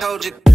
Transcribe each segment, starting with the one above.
told you.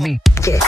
me. Yeah.